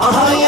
啊哈